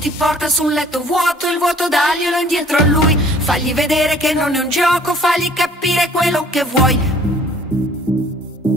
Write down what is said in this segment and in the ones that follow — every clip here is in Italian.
ti porta su un letto vuoto, il vuoto daglielo indietro a lui, fagli vedere che non è un gioco, fagli capire quello che vuoi.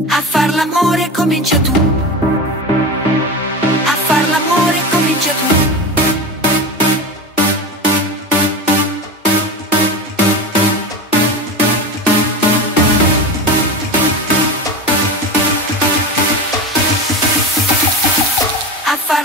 A far l'amore comincia tu. A far l'amore comincia tu.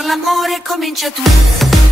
l'amore comincia tu.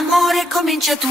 amore comincia tu.